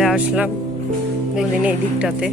চলে আসলাম দেখলেন এই দিকটাতে।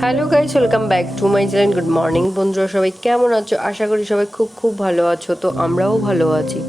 Hello guys welcome back to my channel good morning বন্ধুরা সবাই কেমন আছো? আশা করি সবাই খুব খুব ভালো আছো, তো আমরাও ভালো আছি।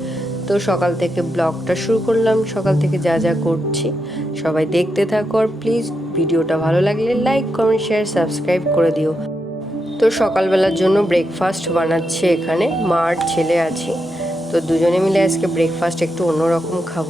তো সকাল থেকে ব্লগটা শুরু করলাম। সকাল থেকে যা যা করছি, সবাই দেখতে থাকো আর প্লিজ ভিডিওটা ভালো লাগলে লাইক, কমেন্ট, শেয়ার, সাবস্ক্রাইব করে দিও। তো সকালবেলার জন্য ব্রেকফাস্ট বানাচ্ছি এখানে, মা আর ছেলে আছি। তো দুজনে মিলে আজকে ব্রেকফাস্ট একটু অন্যরকম খাব।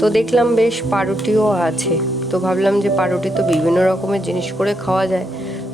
তো দেখলাম বেশ পাউরুটিও আছে। তো ভাবলাম যে পাউরুটি তো বিভিন্ন রকমের জিনিস করে খাওয়া যায়।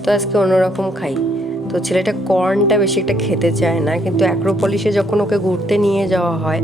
তো আজকে অন্যরকম খাই। তো ছেলেটা কর্নটা বেশি একটা খেতে চায় না, কিন্তু অ্যাক্রোপলিসে যখন ওকে ঘুরতে নিয়ে যাওয়া হয়,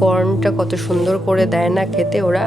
কর্নটা কত সুন্দর করে দেয় না খেতে ওরা।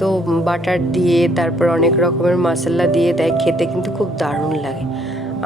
তো বাটার দিয়ে, তারপর অনেক রকমের মশলা দিয়ে দেয় খেতে, কিন্তু খুব দারুণ লাগে।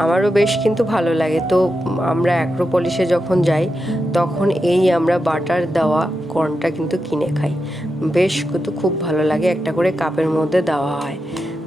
আমারও বেশ কিন্তু ভালো লাগে। তো আমরা অ্যাক্রোপলিসে যখন যাই, তখন এই আমরা বাটার দেওয়া কর্নটা কিন্তু কিনে খাই। বেশ কিন্তু খুব ভালো লাগে একটা করে কাপের মধ্যে দেওয়া হয়।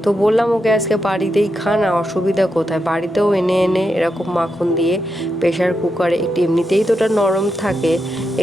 তো বললাম ওকে আজকে বাড়িতেই খা না অসুবিধা কোথায়? বাড়িতেও এনে এনে এরকম মাখন দিয়ে প্রেশার কুকারে একটু এমনিতেই তো ওটা নরম থাকে,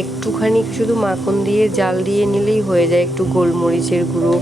একটুখানি শুধু মাখন দিয়ে জাল দিয়ে নিলেই হয়ে যায় একটু গোলমরিচের গুঁড়ো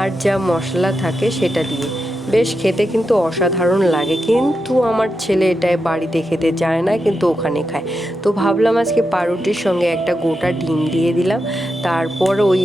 আর যা মশলা থাকে সেটা দিয়ে। বেশ খেতে কিন্তু অসাধারণ লাগে। কিন্তু আমার ছেলে এটাই বাড়িতে খেতে চায় না, কিন্তু ওখানে খায়। তো ভাবলাম আজকে পাউরুটির সঙ্গে একটা গোটা ডিম দিয়ে দিলাম। তারপর ওই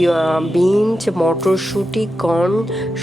বিনস, মটরশুঁটি, কর্ন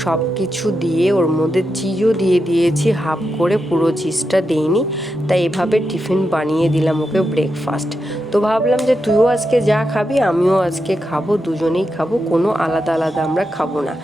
সব কিছু দিয়ে ওর মধ্যে চিজও দিয়ে দিয়েছি, হাফ করে পুরো চিজটা দেইনি। তাই এভাবে টিফিন বানিয়ে দিলাম ওকে ব্রেকফাস্ট তো ভাবলাম যে তুইও আজকে যা খাবি, আমিও আজকে খাব, দুজনেই খাব, কোনো আলাদা আলাদা আমরা খাব না।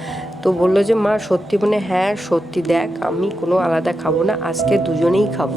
তো বলল যে মা সত্যি মানে হ্যাঁ সত্যি দেখ আমি কোনো আলাদা খাব না আজকে দুজনেই খাব।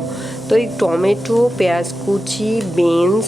তো এই টমেটো পেঁয়াজ কুচি বিনস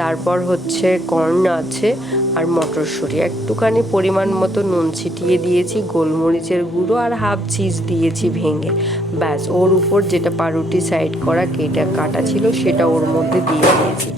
তারপর হচ্ছে কর্ন আছে আর মটরশুঁটি। একটুখানি পরিমাণ মতো নুন ছিটিয়ে দিয়েছি গোলমরিচের গুঁড়ো আর হাফ চিজ দিয়েছি ভেঙে। ব্যাস ওর উপর যেটা পাউরুটি সাইড করা কেটা কাটা ছিল সেটা ওর মধ্যে দিয়ে দিয়েছি।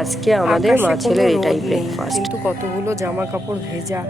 আজকে আমাদের মা ছেলের এটাই ব্রেকফাস্ট কিন্তু কতগুলো জামা কাপড় ভেজা।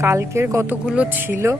কালকের কতগুলো ছিল?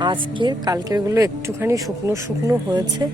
আজকের, কালকেরগুলো একটুখানি শুকনো শুকনো হয়েছে।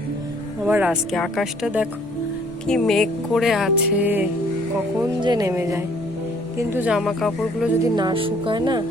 আবার আজকে আকাশটা দেখো, কি মেঘ করে আছে। কখন যে নেমে যায়। কিন্তু জামা কাপড়গুলো যদি না শুকায় না,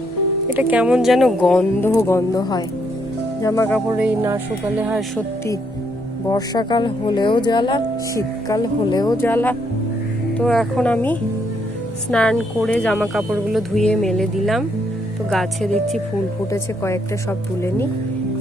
এটা কেমন যেন গন্ধ গন্ধ হয়। জামা কাপড় এই না শুকালে হয় সত্যি। বর্ষাকাল হলেও জ্বালা, শীতকাল হলেও জ্বালা। তো এখন আমি স্নান করে জামা কাপড়গুলো ধুয়ে মেলে দিলাম। তো গাছে দেখছি ফুল ফুটেছে, কয়েকটা সব তুলে নিই।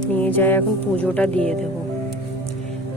নিয়ে যাই, এখন পুজোটা দিয়ে দেব।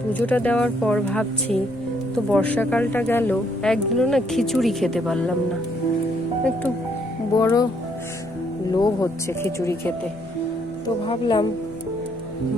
পুজোটা দেওয়ার পর ভাবছি, তো বর্ষাকালটা গেল, একদিনও না খিচুড়ি খেতে পারলাম না। একটু বড় লোভ হচ্ছে খিচুড়ি খেতে। তো ভাবলাম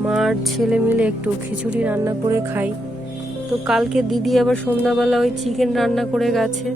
মার ছেলে মিলে একটু খিচুড়ি রান্না করে খাই। তো কালকে দিদি আবার সন্ধ্যাবেলা ওই চিকেন রান্না করে গেছে।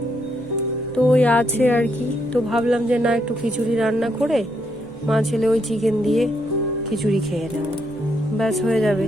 তো ওই আছে আর কি। তো ভাবলাম যে না, একটু খিচুড়ি রান্না করে মা ছেলে ওই চিকেন দিয়ে খিচুড়ি খেয়ে নেব। ব্যাস, হয়ে যাবে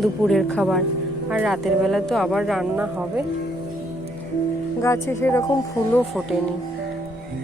দুপুরের খাবার। আর রাতের বেলা তো আবার রান্না হবে। গাছে সেরকম ফুলও ফোটেনি।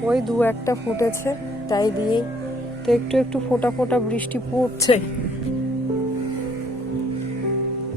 ওই দু একটা ফুটেছে, তাই দিয়েই। তো একটু একটু ফোটা ফোটা বৃষ্টি পড়ছে।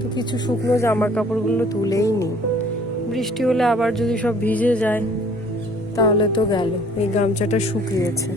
তো কিছু শুকনো জামা কাপড়গুলো তুলেই নি। বৃষ্টি হলে আবার যদি সব ভিজে যায় তাহলে তো গেল। এই গামছাটা শুকিয়েছে।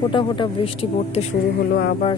ফোটা ফোটা বৃষ্টি পড়তে শুরু হলো আবার।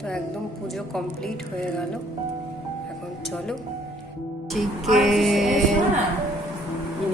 তো একদম পুজো কমপ্লিট হয়ে গেল। এখন চলো। চিকেন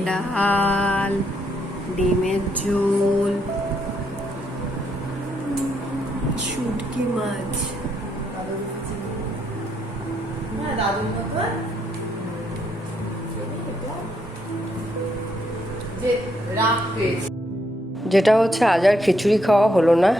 ডাল ডিমের ঝোল শুটকি মাছ। দাদুর মতন যেটা হচ্ছে আজ আর খিচুড়ি খাওয়া হলো না।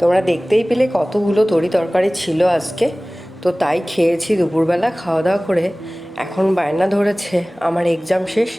তোমরা দেখতেই পেলে কতগুলো তরি তরকারি ছিল আজকে। তো তাই খেয়েছি দুপুরবেলা খাওয়া দাওয়া করে। এখন বায়না ধরেছে আমার এক্সাম শেষ।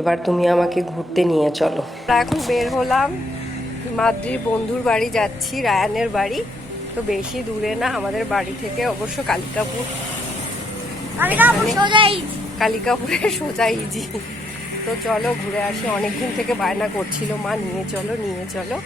এবার তুমি আমাকে ঘুরতে নিয়ে চলো। এখন বের হলাম। মাদ্রির বন্ধুর বাড়ি যাচ্ছি রায়ানের বাড়ি। তো বেশি দূরে না আমাদের বাড়ি থেকে অবশ্য কালিকাপুর। কালিকাপুরের সোজা ইজি। তো চলো ঘুরে আসি। অনেকদিন থেকে বায়না করছিল মা নিয়ে চলো নিয়ে চলো।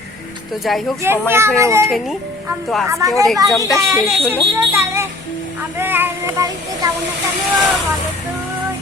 তো যাই হোক সময় হয়ে ওঠেনি। তো আজকে ওর এক্সামটা শেষ হলো।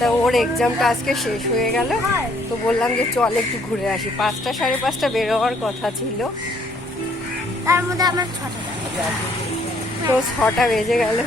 তা। ওর এক্সামটা আজকে শেষ হয়ে গেল। তো বললাম যে চল একটু ঘুরে আসি। পাঁচটা সাড়ে পাঁচটা বেরোবার কথা ছিল। তার মধ্যে আমার ছটা তো ছটা বেজে গেল।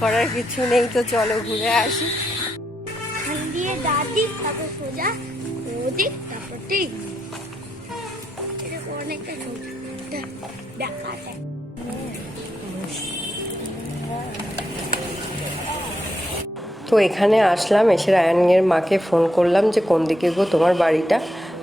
করার কিছু নেই তো চলো ঘুরে আসি। দাদি, তারপর সোজা ওদিক তারপর ঠিক এরকম অনেকটা ছোট দেখা যায় তো এখানে আসলাম, এসে রায়ানের মাকে ফোন করলাম যে, কোন দিকে গো তোমার বাড়িটা?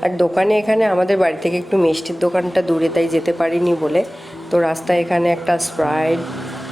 আর দোকানে এখানে আমাদের বাড়ি থেকে একটু মিষ্টির দোকানটা দূরে, তাই যেতে পারিনি বলে। তো রাস্তায় এখানে একটা স্প্রাইট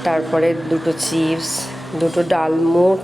তারপরে দুটো চিপস, দুটো ডালমুট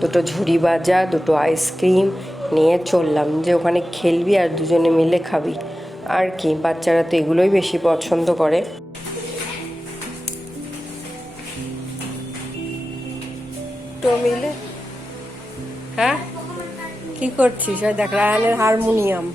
দুটো ঝুড়ি ভাজা, দুটো আইসক্রিম নিয়ে চললাম যে ওখানে খেলবি আর দুজনে মিলে খাবি। আর কি, বাচ্চারা তো এগুলোই বেশি পছন্দ করে। মিলে? হ্যাঁ? কি করছিস? ওই দেখ, রায়ানের হারমোনিয়াম।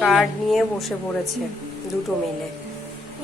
কার্ড নিয়ে বসে পড়েছে? দুটো মিলে।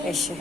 এসে।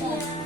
네.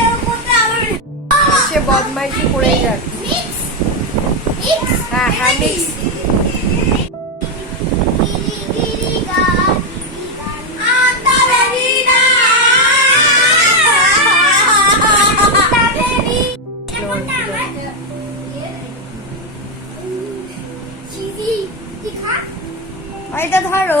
এটা ধরো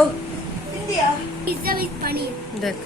পিজ্জা উইথ পানির দেখ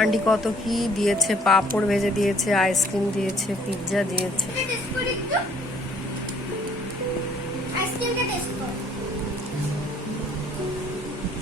আন্টি কত কি দিয়েছে পাঁপড় ভেজে দিয়েছে আইসক্রিম দিয়েছে পিৎজা দিয়েছে।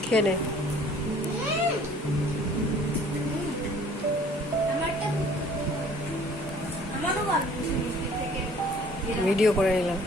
খেলে ভিডিও করে নিলাম।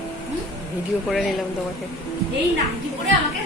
ভিডিও করে নিলাম তোমাকে। এই নাইটি পরে আমাকে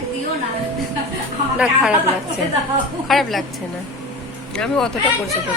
না খারাপ লাগছে খারাপ লাগছে না আমি অতটা করছি তো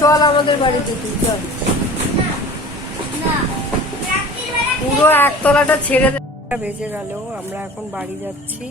চল আমাদের বাড়িতে তুই চল পুরো একতলাটা ছেড়ে বেজে গেল আমরা এখন বাড়ি যাচ্ছি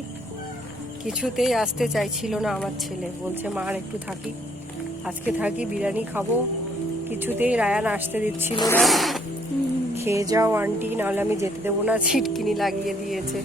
কিছুতেই আসতে চাইছিল না আমার ছেলে। বলছে, মা, আর একটু থাকি। আজকে থাকি, বিরিয়ানি খাব। কিছুতেই রায়ান আসতে দিচ্ছিল না। খেয়ে যাও আন্টি, নাহলে আমি যেতে দেবো না। ছিটকিনি লাগিয়ে দিয়েছে।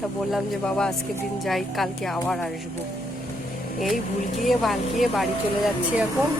তা বললাম যে, বাবা, আজকের দিন যাই, কালকে আবার আসব। এই ভুলকিয়ে ভালকিয়ে বাড়ি চলে যাচ্ছি এখন।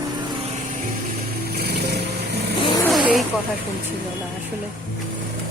এই কথা শুনছিল না। আসলে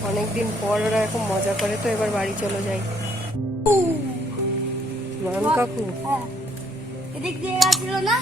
অনেকদিন পর ওরা এখন মজা করে, তো এবার বাড়ি চলে যাই। হ্যাঁ। এদিক দিয়ে গেছিল না?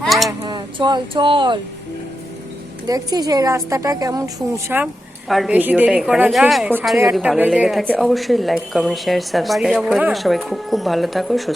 হ্যাঁ হ্যাঁ চল চল। দেখছিস এই রাস্তাটা কেমন শুনশাম আর বেশি দেরি করা যায় সাড়ে আটটা লেগে থাকে অবশ্যই লাইক কমেন্ট শেয়ার সাবস্ক্রাইব করে সবাই খুব খুব ভালো থাকো সুস্থ